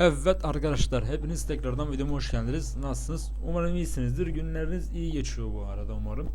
Evet arkadaşlar hepiniz tekrardan videoma hoş geldiniz. Nasılsınız? Umarım iyisinizdir. Günleriniz iyi geçiyor bu arada umarım.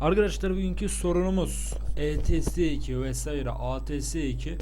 Arkadaşlar bugünkü sorunumuz E ETS2 vesaire ATS2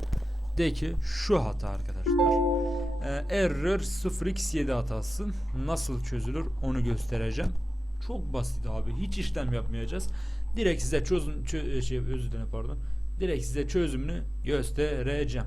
deki şu hata arkadaşlar. Ee, error 0x7 hatası nasıl çözülür onu göstereceğim. Çok basit abi. Hiç işlem yapmayacağız. Direkt size çözüm çö- şey özür dilerim pardon. Direkt size çözümünü göstereceğim.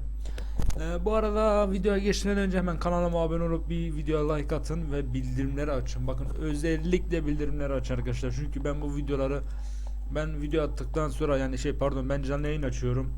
Ee, bu arada videoya geçmeden önce hemen kanalıma abone olup bir videoya like atın ve bildirimleri açın. Bakın özellikle bildirimleri açın arkadaşlar. Çünkü ben bu videoları ben video attıktan sonra yani şey pardon ben canlı yayın açıyorum.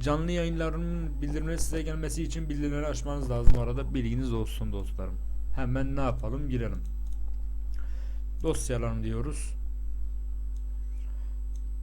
Canlı yayınlarımın bildirimleri size gelmesi için bildirimleri açmanız lazım bu arada. Bilginiz olsun dostlarım. Hemen ne yapalım girelim. Dosyalarım diyoruz.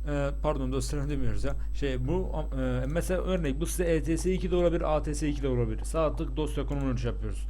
Ee, pardon dosyalarım demiyoruz ya. Şey bu e, mesela örnek bu size ETS2 de olabilir, ATS2 de olabilir. Sağ tık dosya konumunu yapıyoruz.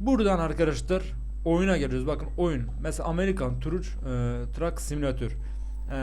Buradan arkadaşlar oyuna geliyoruz. Bakın oyun. Mesela American Truck, e, Truck Simulator. E,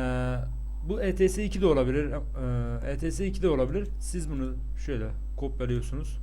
bu ETS2 de olabilir. E, ETS2 de olabilir. Siz bunu şöyle kopyalıyorsunuz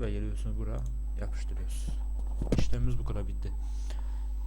ve geliyorsunuz buraya yapıştırıyorsunuz. İşlemimiz bu kadar bitti.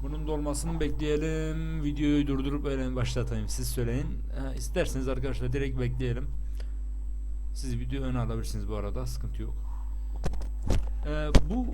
Bunun dolmasını bekleyelim. Videoyu durdurup öyle başlatayım. Siz söyleyin. E, isterseniz arkadaşlar direkt bekleyelim. Siz video öne alabilirsiniz bu arada. Sıkıntı yok. E, bu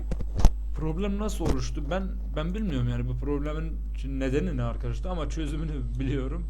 problem nasıl oluştu? Ben ben bilmiyorum yani bu problemin nedeni ne arkadaşlar ama çözümünü biliyorum.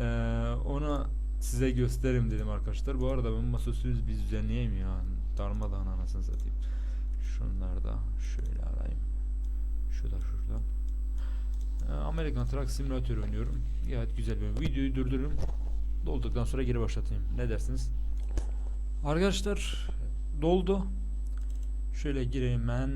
E, ona size göstereyim dedim arkadaşlar. Bu arada ben masaüstü bir düzenleyeyim ya. Darmadağın anasını satayım. Şunları da şöyle alayım. Şu da şuradan. Ee, American Truck Simulator oynuyorum. Gayet güzel bir. Videoyu durdururum. Dolduktan sonra geri başlatayım. Ne dersiniz? Arkadaşlar doldu. Şöyle gireyim ben.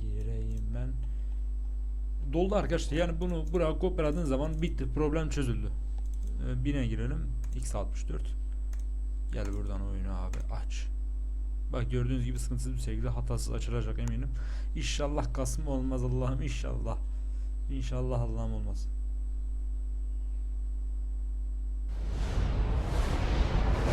Gireyim ben. Doldu arkadaşlar. Yani bunu buraya kopyaladığın zaman bitti. Problem çözüldü. Ee, bine girelim. X64. Gel buradan oyunu abi aç. Bak gördüğünüz gibi sıkıntısız bir şekilde hatasız açılacak eminim. İnşallah kasma olmaz Allah'ım inşallah. İnşallah Allah'ım olmaz.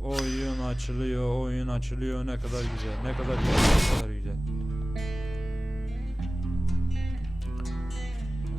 Oyun açılıyor, oyun açılıyor. Ne kadar güzel, ne kadar güzel, ne kadar güzel.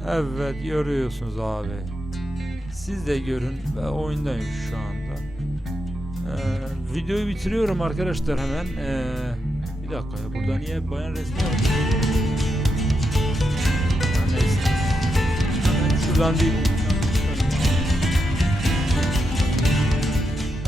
Evet görüyorsunuz abi. Siz de görün ve oyundayım şu anda. Ee, videoyu bitiriyorum arkadaşlar hemen. Ee, bir dakika ya burada niye bayan resmi var? Şuradan bir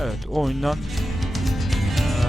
Evet oyundan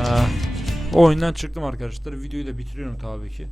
Ee, oyundan çıktım arkadaşlar. Videoyu da bitiriyorum tabii ki.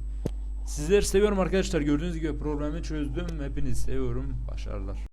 Sizleri seviyorum arkadaşlar. Gördüğünüz gibi problemi çözdüm. Hepinizi seviyorum. Başarılar.